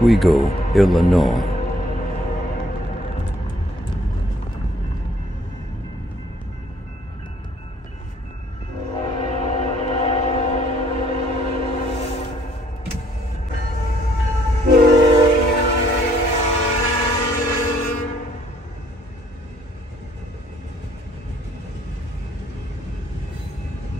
Oswego, Illinois.